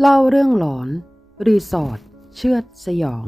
เล่าเรื่องหลอน รีสอร์ทเชือดสยอง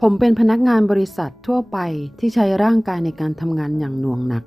ผมเป็นพนักงานบริษัททั่วไปที่ใช้ร่างกายในการทำงานอย่างหน่วงหนัก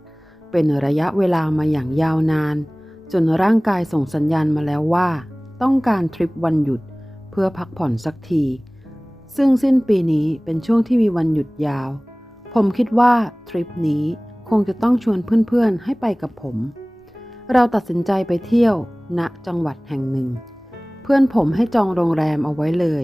เป็นระยะเวลามาอย่างยาวนาน จนร่างกายส่งสัญญาณมาแล้วว่า ต้องการทริปวันหยุด เพื่อพักผ่อนสักที ซึ่งสิ้นปีนี้เป็นช่วงที่มีวันหยุดยาว ผมคิดว่าทริปนี้คงจะต้องชวนเพื่อนๆให้ไปกับผม เราตัดสินใจไปเที่ยว ณจังหวัดแห่งหนึ่ง เพื่อนผมให้จองโรงแรมเอาไว้เลย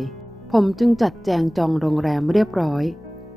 ผมจึงจัดแจงจองโรงแรมเรียบร้อย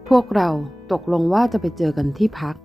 พวกเราตกลงว่าจะไปเจอกันที่พัก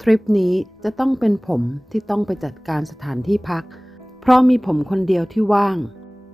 ทริปนี้จะต้องเป็นผมที่ต้องไปจัดการสถานที่พัก เพราะมีผมคนเดียวที่ว่าง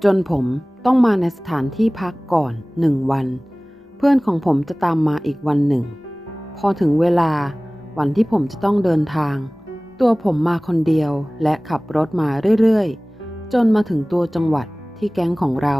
จนผมต้องมาในสถานที่พักก่อนหนึ่งวัน เพื่อนของผมจะตามมาอีกวันหนึ่ง พอถึงเวลาวันที่ผมจะต้องเดินทาง ตัวผมมาคนเดียวและขับรถมาเรื่อยๆ จนมาถึงตัวจังหวัดที่แก๊งของเรา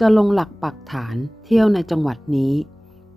จะลงหลักปักฐานเที่ยวในจังหวัดนี้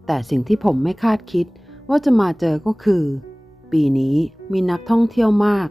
แต่สิ่งที่ผมไม่คาดคิดว่าจะมาเจอก็คือ ปีนี้มีนักท่องเที่ยวมาก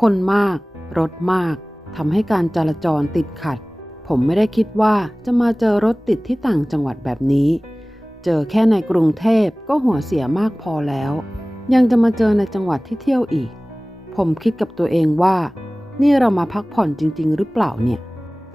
คนมาก รถมากทำให้การจราจรติดขัด ผมไม่ได้คิดว่าจะมาเจอรถติดที่ต่างจังหวัดแบบนี้ เจอแค่ในกรุงเทพก็หัวเสียมากพอแล้ว ยังจะมาเจอในจังหวัดที่เที่ยวอีก ผมคิดกับตัวเองว่า นี่เรามาพักผ่อนจริง ๆ หรือเปล่าเนี่ย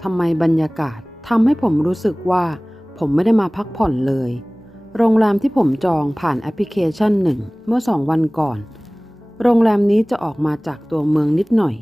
ทำไมบรรยากาศทำให้ผมรู้สึกว่า ผมไม่ได้มาพักผ่อนเลย โรงแรมที่ผมจองผ่านแอปพลิเคชันหนึ่งเมื่อสองวันก่อน โรงแรมนี้จะออกมาจากตัวเมืองนิดหน่อย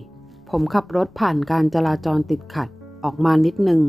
ผมขับรถผ่านการจราจรติดขัดออกมานิดนึง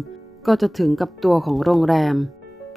ก็จะถึงกับตัวของโรงแรม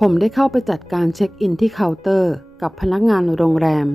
ผมได้เข้าไปจัดการเช็คอินที่เคาน์เตอร์ กับพนักงานโรงแรม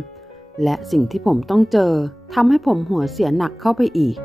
และสิ่งที่ผมต้องเจอทำให้ผมหัวเสียหนักเข้าไปอีก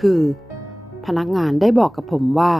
คือ พนักงานได้บอกกับผมว่า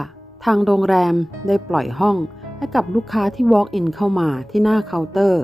ทางโรงแรมได้ปล่อยห้องให้กับลูกค้าที่ walk in เข้ามาที่หน้าเคาน์เตอร์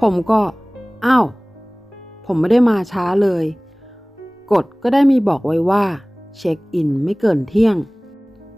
ผมก็ อ้าว ผมไม่ได้มาช้าเลย กฎก็ได้มีบอกไว้ว่า เช็คอินไม่เกินเที่ยง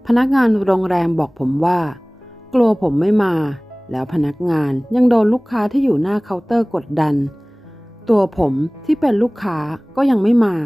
พนักงานโรงแรมบอกผมว่า กลัวผมไม่มา แล้วพนักงานยังโดนลูกค้าที่อยู่หน้าเคาน์เตอร์กดดัน ตัวผมที่เป็นลูกค้าก็ยังไม่มา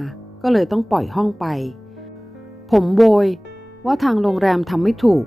ก็เลยต้องปล่อยห้องไป ผมโวยว่าทางโรงแรมทำไม่ถูก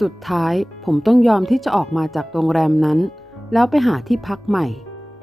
สุดท้ายผมต้องยอมที่จะออกมาจากโรงแรมนั้น แล้วไปหาที่พักใหม่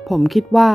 ผมคิดว่า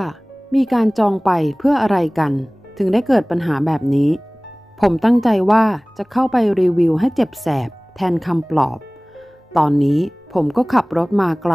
มีการจองไปเพื่ออะไรกัน ถึงได้เกิดปัญหาแบบนี้ ผมตั้งใจว่าจะเข้าไปรีวิวให้เจ็บแสบ แทนคำปลอบ ตอนนี้ผมก็ขับรถมาไกล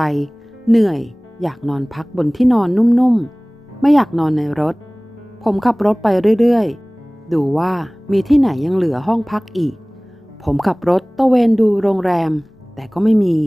เหนื่อย อยากนอนพักบนที่นอนนุ่มๆ ไม่อยากนอนในรถ ผมขับรถไปเรื่อยๆ ดูว่ามีที่ไหนยังเหลือห้องพักอีก ผมขับรถตะเวนดูโรงแรม แต่ก็ไม่มี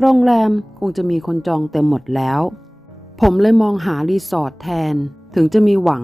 โรงแรมคงจะมีคนจองเต็มหมดแล้ว ผมเลยมองหารีสอร์ทแทน ถึงจะมีหวัง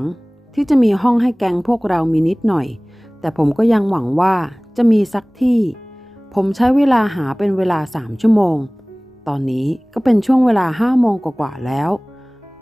ที่จะมีห้องให้แกงพวกเรามีนิดหน่อย แต่ผมก็ยังหวังว่าจะมีสักที่ ผมใช้เวลาหาเป็นเวลา3ชั่วโมง ตอนนี้ก็เป็นช่วงเวลา5โมงกว่าๆแล้ว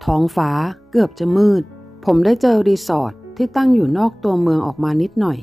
ท้องฟ้าเกือบจะมืด ผมได้เจอรีสอร์ท ที่ตั้งอยู่นอกตัวเมืองออกมานิดหน่อย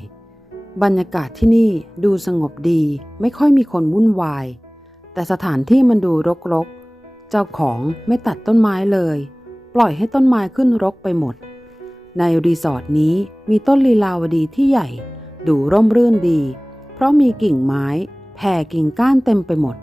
บรรยากาศที่นี่ดูสงบดีไม่ค่อยมีคนวุ่นวาย แต่สถานที่มันดูรกๆ เจ้าของไม่ตัดต้นไม้เลย ปล่อยให้ต้นไม้ขึ้นรกไปหมด ในรีสอร์ทนี้มีต้นลีลาวดีที่ใหญ่ ดูร่มรื่นดี เพราะมีกิ่งไม้แผ่กิ่งก้านเต็มไปหมด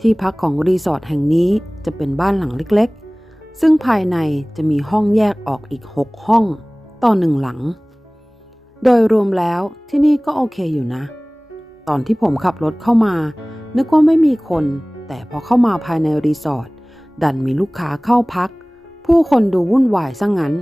ที่พักของรีสอร์ทแห่งนี้จะเป็นบ้านหลังเล็กๆ ซึ่งภายในจะมีห้องแยกออกอีก 6 ห้อง ต่อหนึ่งหลัง โดยรวมแล้วที่นี่ก็โอเคอยู่นะ ตอนที่ผมขับรถเข้ามา นึกว่าไม่มีคน แต่พอเข้ามาภายในรีสอร์ทดันมีลูกค้าเข้าพัก ผู้คนดูวุ่นวายซะงงั้น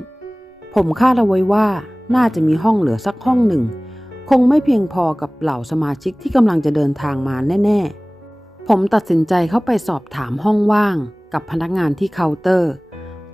ผมคาดเอาไว้ว่าน่าจะมีห้องเหลือสักห้องหนึ่ง คงไม่เพียงพอกับเหล่าสมาชิกที่กำลังจะเดินทางมาแน่ ๆ ผมตัดสินใจเข้าไปสอบถามห้องว่างกับพนักงานที่เคาน์เตอร์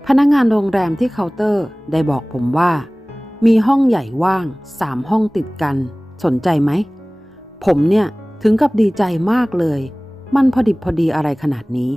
พนักงานโรงแรมที่เคาน์เตอร์ได้บอกผมว่า มีห้องใหญ่ว่างสามห้องติดกัน สนใจไหม ผมเนี่ยถึงกับดีใจมากเลย มันพอดิบพอดีอะไรขนาดนี้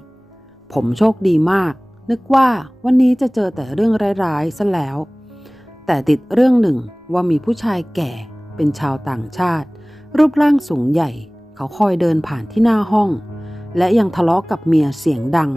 ผมโชคดีมาก นึกว่าวันนี้จะเจอแต่เรื่องร้ายๆซะแล้ว แต่ติดเรื่องหนึ่งว่ามีผู้ชายแก่เป็นชาวต่างชาติ รูปร่างสูงใหญ่ เขาคอยเดินผ่านที่หน้าห้อง และยังทะเลาะกับเมียเสียงดัง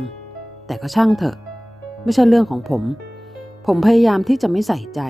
แต่ก็ช่างเถอะ ไม่ใช่เรื่องของผม ผมพยายามที่จะไม่ใส่ใจ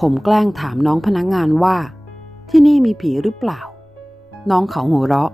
ผมแกล้งถามน้องพนักงงานว่า ที่นี่มีผีหรือเปล่า น้องเขาหัวเราะ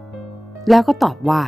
แล้วก็ตอบว่า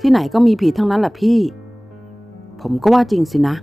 ที่ไหนก็มีผีทั้งนั้นแหละพี่ ผมก็ว่าจริงสินะ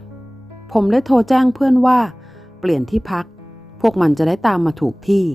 ผมได้โทรแจ้งเพื่อนว่า เปลี่ยนที่พัก พวกมันจะได้ตามมาถูกที่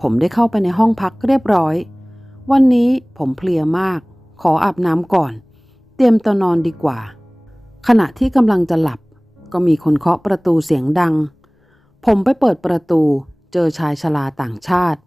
ผมได้เข้าไปในห้องพักเรียบร้อย วันนี้ผมเพลียมาก ขออาบน้ำก่อน เตรียมตัวนอนดีกว่า ขณะที่กำลังจะหลับ ก็มีคนเคาะประตูเสียงดัง ผมไปเปิดประตู เจอชายชราต่างชาติ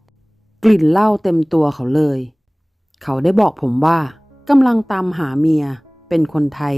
กลิ่นเหล้าเต็มตัวเขาเลย เขาได้บอกผมว่ากำลังตามหาเมีย เป็นคนไทย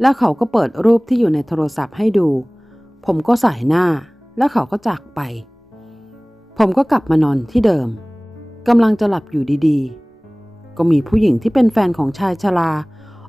แล้วเขาก็เปิดรูปที่อยู่ในโทรศัพท์ให้ดู ผมก็สายหน้า แล้วเขาก็จากไป ผมก็กลับมานอนที่เดิมกำลังจะหลับอยู่ดีๆ ก็มีผู้หญิงที่เป็นแฟนของชายชรา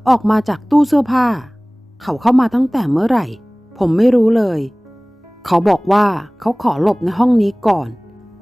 ออกมาจากตู้เสื้อผ้า เขาเข้ามาตั้งแต่เมื่อไหร่ ผมไม่รู้เลย เขาบอกว่าเขาขอหลบในห้องนี้ก่อน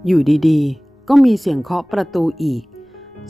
อยู่ดีๆ ก็มีเสียงเคาะประตูอีก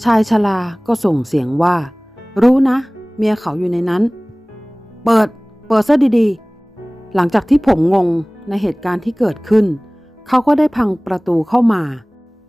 ชายชราก็ส่งเสียงว่า รู้นะ เมียเขาอยู่ในนั้น เปิด เปิดซะดีๆ หลังจากที่ผมงงในเหตุการณ์ที่เกิดขึ้น เขาก็ได้พังประตูเข้ามา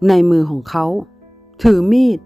ในมือของเขา ถือมีด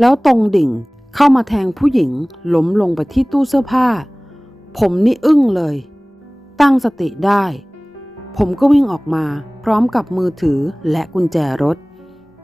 แล้วตรงดิ่งเข้ามาแทงผู้หญิงล้มลงไปที่ตู้เสื้อผ้า ผมนี่อึ้งเลย ตั้งสติได้ ผมก็วิ่งออกมาพร้อมกับมือถือและกุญแจรถ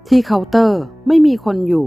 ที่เคาน์เตอร์ไม่มีคนอยู่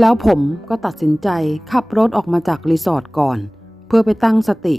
แล้วผมก็ตัดสินใจขับรถออกมาจากรีสอร์ทก่อน เพื่อไปตั้งสติ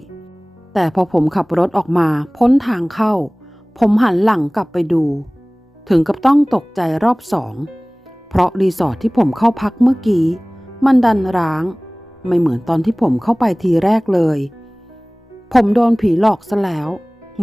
แต่พอผมขับรถออกมาพ้นทางเข้า ผมหันหลังกลับไปดู ถึงกับต้องตกใจรอบสอง เพราะรีสอร์ทที่ผมเข้าพักเมื่อกี้ มันดันร้าง ไม่เหมือนตอนที่ผมเข้าไปทีแรกเลย ผมโดนผีหลอกซะแล้ว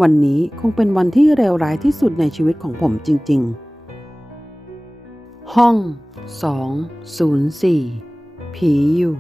วันนี้คงเป็นวันที่เลวร้ายที่สุดในชีวิตของผมจริง ๆ ห้อง 204 ผีอยู่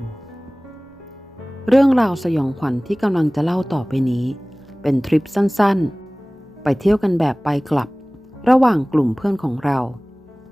เรื่องราวสยองขวัญที่กำลังจะเล่าต่อไปนี้ เป็นทริปสั้นๆ ไปเที่ยวกันแบบไปกลับ ระหว่างกลุ่มเพื่อนของเรา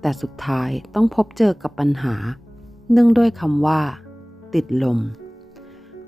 แต่สุดท้ายต้องพบเจอกับปัญหา เนื่องด้วยคำว่า ติดลม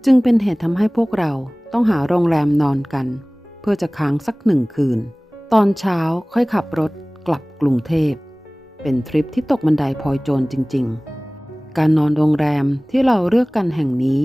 จึงเป็นเหตุทำให้พวกเราต้องหาโรงแรมนอนกัน เพื่อจะค้างสักหนึ่งคืน ตอนเช้าค่อยขับรถกลับกรุงเทพ เป็นทริปที่ตกบันไดพลอยโจรจริง ๆ การนอนโรงแรมที่เราเลือกกันแห่งนี้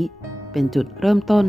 เป็นจุดเริ่มต้น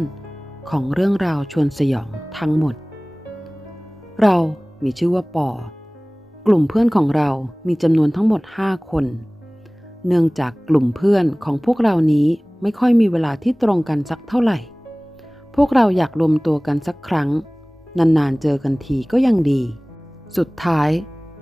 ของเรื่องราวชวนสยองทั้งหมด เรามีชื่อว่าปอกลุ่มเพื่อนของเรามีจำนวนทั้งหมด 5 คน เนื่องจากกลุ่มเพื่อนของพวกเรานี้ไม่ค่อยมีเวลาที่ตรงกันสักเท่าไหร่ พวกเราอยากรวมตัวกันสักครั้ง นานๆเจอกันทีก็ยังดี สุดท้าย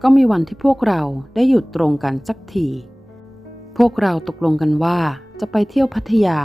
ก็มีวันที่พวกเราได้หยุดตรงกันสักที พวกเราตกลงกันว่าจะไปเที่ยวพัทยา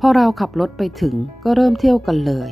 พอเราขับรถไปถึงก็เริ่มเที่ยวกันเลย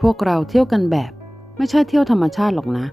พวกเราเที่ยวกันแบบ ไม่ใช่เที่ยวธรรมชาติหรอกนะ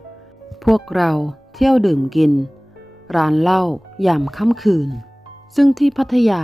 พวกเราเที่ยวดื่มกิน ร้านเหล้ายามค่ำคืน ซึ่งที่พัทยา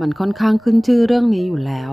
มันค่อนข้างขึ้นชื่อเรื่องนี้อยู่แล้ว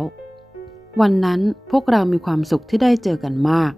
วันนั้นพวกเรามีความสุขที่ได้เจอกันมาก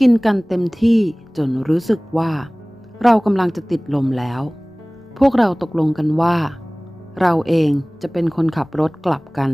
กินกันเต็มที่จนรู้สึกว่า เรากำลังจะติดลมแล้ว พวกเราตกลงกันว่า เราเองจะเป็นคนขับรถกลับกัน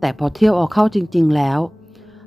แต่พอเที่ยวออกเข้าจริง ๆแล้ว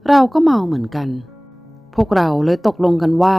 เราก็เมาเหมือนกัน พวกเราเลยตกลงกันว่า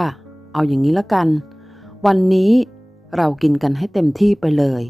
เอาอย่างนี้ละกัน วันนี้เรากินกันให้เต็มที่ไปเลย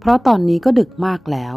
เพราะตอนนี้ก็ดึกมากแล้ว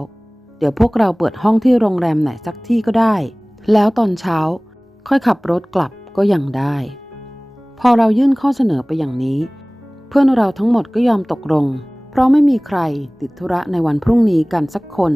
เดี๋ยวพวกเราเปิดห้องที่โรงแรมไหนสักที่ก็ได้ แล้วตอนเช้าค่อยขับรถกลับ ก็ยังได้ พอเรายื่นข้อเสนอไปอย่างนี้ เพื่อนเราทั้งหมดก็ยอมตกลง เพราะไม่มีใครติดธุระในวันพรุ่งนี้กันสักคน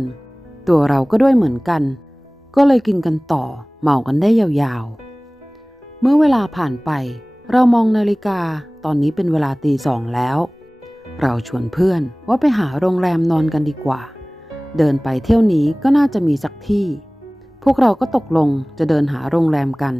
ตัวเราก็ด้วยเหมือนกัน ก็เลยกินกันต่อเมากันได้ยาวๆ เมื่อเวลาผ่านไป เรามองนาฬิกาตอนนี้เป็นเวลาตีสองแล้ว เราชวนเพื่อนว่าไปหาโรงแรมนอนกันดีกว่า เดินไปเที่ยวนี้ก็น่าจะมีสักที่ พวกเราก็ตกลงจะเดินหาโรงแรมกัน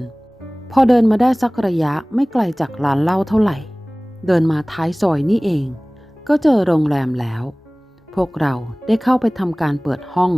พอเดินมาได้สักระยะไม่ไกลจากร้านเหล้าเท่าไหร่ เดินมาท้ายซอยนี่เอง ก็เจอโรงแรมแล้ว พวกเราได้เข้าไปทำการเปิดห้อง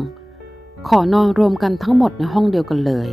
ขอนอนรวมกันทั้งหมดในห้องเดียวกันเลย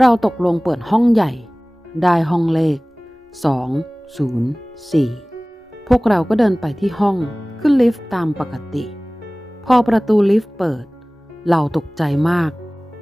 เราตกลงเปิดห้องใหญ่ ได้ห้องเลข 204 พวกเราก็เดินไปที่ห้องขึ้นลิฟต์ตามปกติ พอประตูลิฟต์เปิด เราตกใจมาก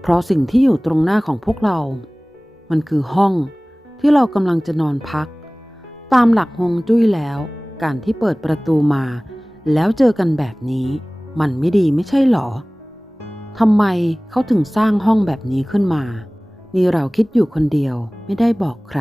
เพราะสิ่งที่อยู่ตรงหน้าของพวกเรา มันคือห้องที่เรากำลังจะนอนพัก ตามหลักฮวงจุ้ยแล้ว การที่เปิดประตูมา แล้วเจอกันแบบนี้ มันไม่ดีไม่ใช่หรอทำไมเขาถึงสร้างห้องแบบนี้ขึ้นมา นี่เราคิดอยู่คนเดียวไม่ได้บอกใคร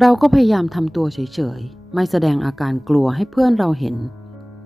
เราก็พยายามทำตัวเฉยๆ ไม่แสดงอาการกลัวให้เพื่อนเราเห็น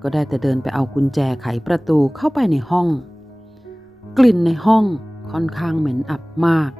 ก็ได้แต่เดินไปเอากุญแจไขประตูเข้าไปในห้อง กลิ่นในห้องค่อนข้างเหม็นอับมาก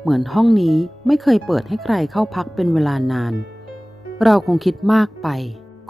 เหมือนห้องนี้ไม่เคยเปิดให้ใครเข้าพักเป็นเวลานาน เราคงคิดมากไป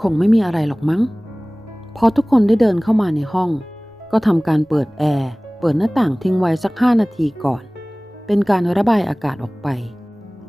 คงไม่มีอะไรหรอกมั้ง พอทุกคนได้เดินเข้ามาในห้อง ก็ทำการเปิดแอร์ เปิดหน้าต่างทิ้งไว้สักห้านาทีก่อน เป็นการระบายอากาศออกไป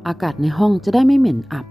อากาศในห้องจะได้ไม่เหม็นอับ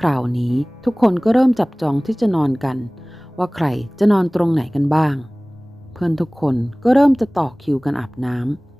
คราวนี้ทุกคนก็เริ่มจับจองที่จะนอนกัน ว่าใครจะนอนตรงไหนกันบ้าง เพื่อนทุกคนก็เริ่มจะต่อคิวกันอาบน้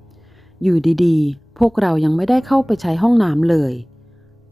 ำอยู่ดีๆ พวกเรายังไม่ได้เข้าไปใช้ห้องน้ำเลย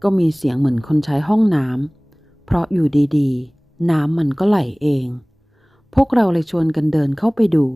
ก็มีเสียงเหมือนคนใช้ห้องน้ำเพราะอยู่ดีๆ น้ำมันก็ไหลเอง พวกเราเลยชวนกันเดินเข้าไปดู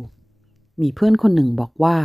มีเพื่อนคนหนึ่งบอกว่า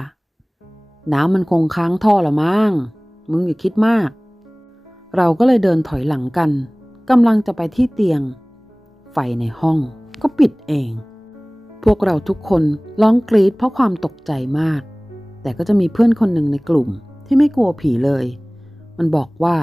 น้ำมันคงค้างท่อละมั้งมึงอย่าคิดมาก เราก็เลยเดินถอยหลังกันกำลังจะไปที่เตียง ไฟในห้องก็ปิดเอง พวกเราทุกคนร้องกรีดเพราะความตกใจมาก แต่ก็จะมีเพื่อนคนหนึ่งในกลุ่ม ที่ไม่กลัวผีเลย มันบอกว่า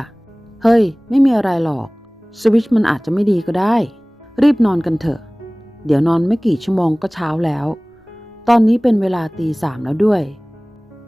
เฮ้ย ไม่มีอะไรหรอก สวิชมันอาจจะไม่ดีก็ได้ รีบนอนกันเถอะ เดี๋ยวนอนไม่กี่ชั่วโมงก็เช้าแล้ว ตอนนี้เป็นเวลาตีสามแล้วด้วย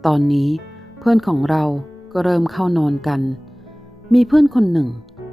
ตอนนี้เพื่อนของเราก็เริ่มเข้านอนกัน มีเพื่อนคนหนึ่ง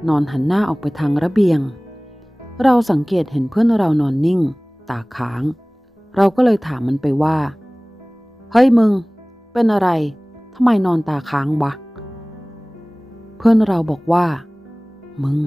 นอนหันหน้าออกไปทางระเบียง เราสังเกตเห็นเพื่อนเรานอนนิ่ง ตาค้าง เราก็เลยถามมันไปว่า เฮ้ยมึง เป็นอะไร ทำไมนอนตาค้างวะ เพื่อนเราบอกว่า มึง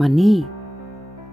มานี่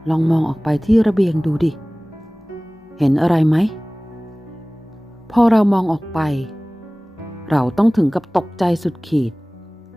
ลองมองออกไปที่ระเบียงดูดิ เห็นอะไรไหม พอเรามองออกไป เราต้องถึงกับตกใจสุดขีด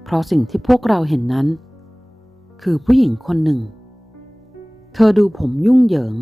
เพราะสิ่งที่พวกเราเห็นนั้น คือผู้หญิงคนหนึ่ง เธอดูผมยุ่งเหยิง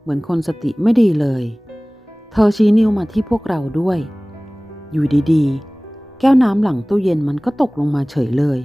เหมือนคนสติไม่ดีเลย เธอชี้นิ้วมาที่พวกเราด้วย อยู่ดีๆ แก้วน้ำหลังตู้เย็นมันก็ตกลงมาเฉยเลย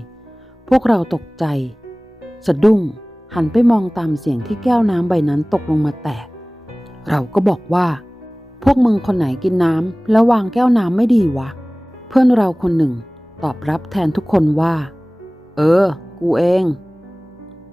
พวกเราตกใจ สะดุ้ง หันไปมองตามเสียงที่แก้วน้ำใบนั้นตกลงมาแตก เราก็บอกว่า พวกมึงคนไหนกินน้ำแล้ววางแก้วน้ำไม่ดีวะ เพื่อนเราคนหนึ่ง ตอบรับแทนทุกคนว่า เออ กูเอง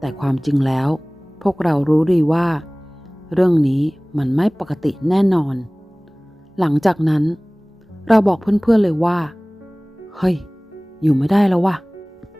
แต่ความจริงแล้ว พวกเรารู้ดีว่า เรื่องนี้มันไม่ปกติแน่นอน หลังจากนั้น เราบอกเพื่อนๆเลยว่า เฮ้ย อยู่ไม่ได้แล้ววะ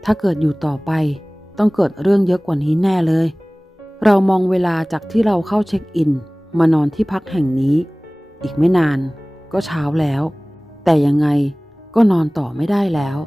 ถ้าเกิดอยู่ต่อไป ต้องเกิดเรื่องเยอะกว่านี้แน่เลย เรามองเวลาจากที่เราเข้าเช็คอิน มานอนที่พักแห่งนี้ อีกไม่นานก็เช้าแล้ว แต่ยังไงก็นอนต่อไม่ได้แล้ว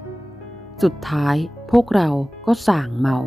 สุดท้ายพวกเราก็ส่างเมา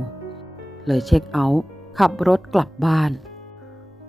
เลยเช็คเอาท์ขับรถกลับบ้าน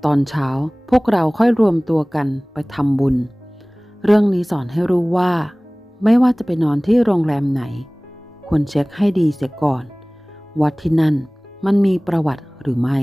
ตอนเช้าพวกเราค่อยรวมตัวกันไปทำบุญ เรื่องนี้สอนให้รู้ว่า ไม่ว่าจะไปนอนที่โรงแรมไหน ควรเช็คให้ดีเสียก่อน วัดที่นั่นมันมีประวัติหรือไม่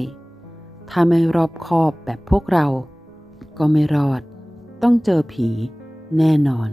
ถ้าไม่รอบคอบแบบพวกเรา ก็ไม่รอด ต้องเจอผีแน่นอน